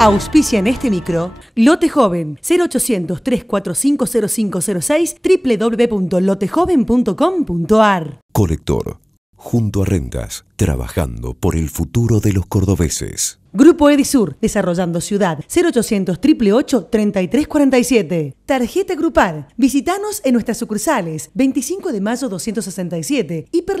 Auspicia en este micro Lote Joven. 0800 345 0506 www.lotejoven.com.ar Colector, junto a Rentas, trabajando por el futuro de los cordobeses. Grupo Edisur, desarrollando ciudad 0800 888 3347. Tarjeta Grupal. Visitanos en nuestras sucursales 25 de mayo 267, Hiper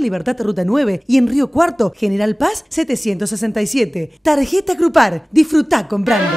Libertad Ruta 9 y en Río Cuarto, General Paz 767. Tarjeta Grupal. Disfruta comprando.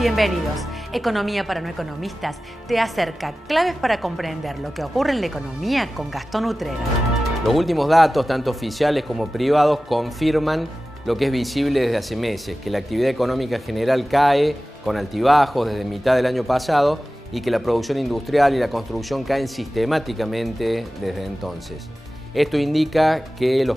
Bienvenidos. Economía para no economistas te acerca claves para comprender lo que ocurre en la economía con Gastón Utrera. Los últimos datos, tanto oficiales como privados, confirman lo que es visible desde hace meses, que la actividad económica general cae con altibajos desde mitad del año pasado y que la producción industrial y la construcción caen sistemáticamente desde entonces. Esto indica que los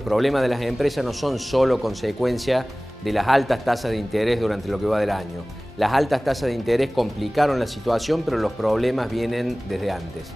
problemas de las empresas no son solo consecuencia de las altas tasas de interés durante lo que va del año. Las altas tasas de interés complicaron la situación, pero los problemas vienen desde antes.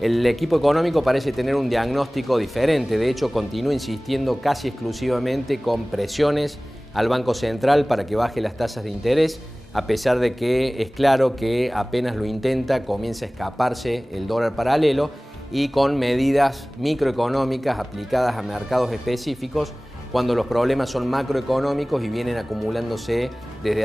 El equipo económico parece tener un diagnóstico diferente, de hecho continúa insistiendo casi exclusivamente con presiones al Banco Central para que baje las tasas de interés, a pesar de que es claro que apenas lo intenta comienza a escaparse el dólar paralelo y con medidas microeconómicas aplicadas a mercados específicos cuando los problemas son macroeconómicos y vienen acumulándose desde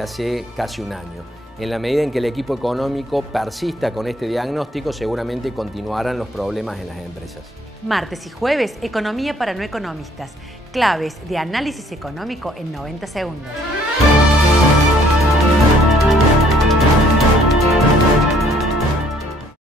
hace casi un año. En la medida en que el equipo económico persista con este diagnóstico, seguramente continuarán los problemas en las empresas. Martes y jueves, Economía para no economistas. Claves de análisis económico en 90 segundos.